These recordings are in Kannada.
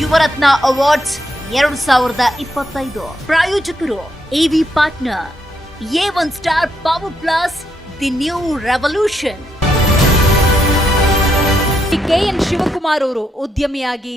ಯುವರತ್ನ ಅವಾರ್ಡ್ಸ್ ಎರಡು ಸಾವಿರದ ಇಪ್ಪತ್ತೈದು. ಪ್ರಾಯೋಜಕರು AV partner A one star power plus the new revolution K N Shivakumar ಅವರು ಉದ್ಯಮಿಯಾಗಿ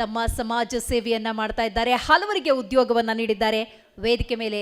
ತಮ್ಮ ಸಮಾಜ ಸೇವೆಯನ್ನ ಮಾಡ್ತಾ ಇದ್ದಾರೆ, ಹಲವರಿಗೆ ಉದ್ಯೋಗವನ್ನ ನೀಡಿದ್ದಾರೆ. ವೇದಿಕೆ ಮೇಲೆ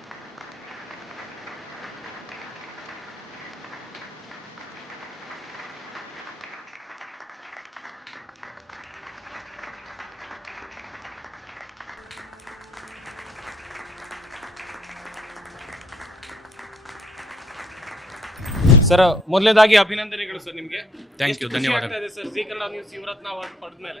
ಸರ್ ಮೊದಲನೇದಾಗಿ ಅಭಿನಂದನೆಗಳು ಸರ್ ನಿಮಗೆ. ಥ್ಯಾಂಕ್ ಯು ಧನ್ಯವಾದ. Sir Zee Kannada news Yuvaratna award ಪಡೆದ ಮೇಲೆ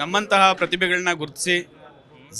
ನಮ್ಮಂತಹ ಪ್ರತಿಭೆಗಳನ್ನ ಗುರುತಿಸಿ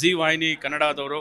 ಜಿ ವಾಹಿನಿ ಕನ್ನಡದವರು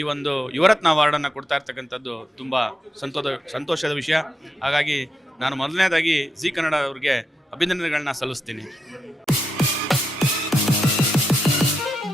ಈ ಒಂದು ಯುವರತ್ನ ಅವಾರ್ಡನ್ನು ಕೊಡ್ತಾ ಇರ್ತಕ್ಕಂಥದ್ದು ತುಂಬ ಸಂತೋದ ಸಂತೋಷದ ವಿಷಯ. ಹಾಗಾಗಿ ನಾನು ಮೊದಲನೇದಾಗಿ ಜಿ ಕನ್ನಡ ಅವರಿಗೆ ಅಭಿನಂದನೆಗಳನ್ನ ಸಲ್ಲಿಸ್ತೀನಿ.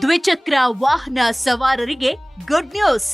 ದ್ವಿಚಕ್ರ ವಾಹನ ಸವಾರರಿಗೆ ಗುಡ್ ನ್ಯೂಸ್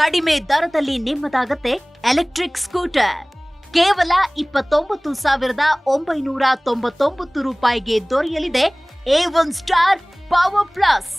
ಕಡಿಮೆ ದರದಲ್ಲಿ ನಿಮ್ಮದಾಗತ್ತೆ ಎಲೆಕ್ಟ್ರಿಕ್ ಸ್ಕೂಟರ್. ಕೇವಲ ಇಪ್ಪತ್ತೊಂಬತ್ತು ಸಾವಿರದ ಒಂಬೈನೂರ ತೊಂಬತ್ತೊಂಬತ್ತು ರೂಪಾಯಿಗೆ ದೊರೆಯಲಿದೆ A one star power plus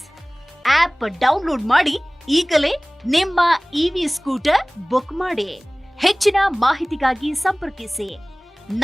app download ಮಾಡಿ ಈಗಲೇ ನಿಮ್ಮ ಇವಿ ಸ್ಕೂಟರ್ ಬುಕ್ ಮಾಡಿ. ಹೆಚ್ಚಿನ ಮಾಹಿತಿಗಾಗಿ ಸಂಪರ್ಕಿಸಿ.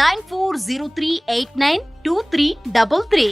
Nine four zero three eight nine two three double three